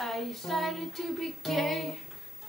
I decided to be gay,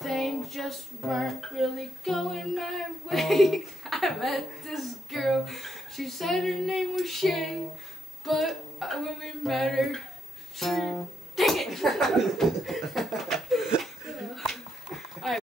things just weren't really going my way. I met this girl, she said her name was Shay, but when we met her, she. Dang it!